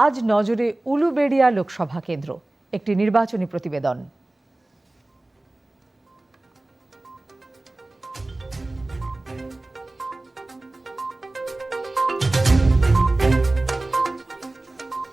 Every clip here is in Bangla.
আজ নজরে উলুবেড়িয়া লোকসভা কেন্দ্র একটি নির্বাচনী প্রতিবেদন।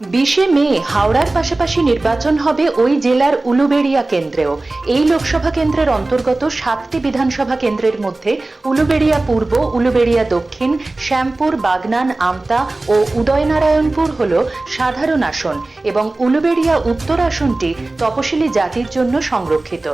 বিশে মে হাওড়ার পাশাপাশি নির্বাচন হবে ওই জেলার উলুবেড়িয়া কেন্দ্রেও। এই লোকসভা কেন্দ্রের অন্তর্গত সাতটি বিধানসভা কেন্দ্রের মধ্যে উলুবেড়িয়া পূর্ব, উলুবেড়িয়া দক্ষিণ, শ্যামপুর, বাগনান, আমতা ও উদয়নারায়ণপুর হল সাধারণ আসন এবং উলুবেড়িয়া উত্তর আসনটি তপশিলি জাতির জন্য সংরক্ষিত।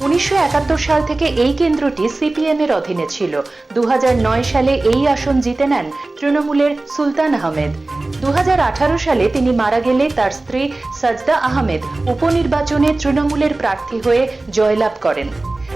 উনিশশো একাত্তর সাল থেকে এই কেন্দ্রটি সিপিএম এর অধীনে ছিল। দু হাজার নয় সালে এই আসন জিতে নেন তৃণমূলের সুলতান আহমেদ। দু হাজার আঠারো সালে তিনি মারা গেলে তার স্ত্রী সাজদা আহমেদ উপনির্বাচনে তৃণমূলের প্রার্থী হয়ে জয়লাভ করেন।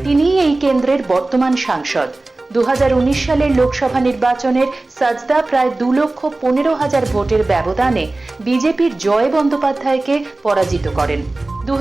তিনি এই কেন্দ্রের বর্তমান সাংসদ। দু হাজার উনিশ সালের লোকসভা নির্বাচনের সাজদা প্রায় দু লক্ষ পনেরো হাজার ভোটের ব্যবধানে বিজেপির জয় বন্দ্যোপাধ্যায়কে পরাজিত করেন। দু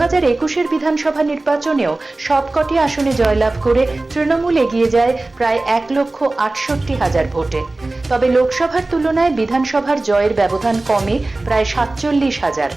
বিধানসভা নির্বাচনেও সবকটি আসনে জয়লাভ করে তৃণমূল এগিয়ে যায় প্রায় এক লক্ষ আটষট্টি হাজার ভোটে। তবে লোকসভার তুলনায় বিধানসভার জয়ের ব্যবধান কমে প্রায় সাতচল্লিশ হাজার।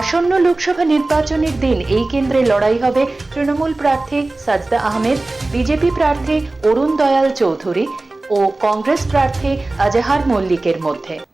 আসন্ন লোকসভা নির্বাচনের দিন এই কেন্দ্রে লড়াই হবে তৃণমূল প্রার্থী সাজদা আহমেদ, বিজেপি প্রার্থী অরুণ দয়াল চৌধুরী ও কংগ্রেস প্রার্থী আজাহার মল্লিকের মধ্যে।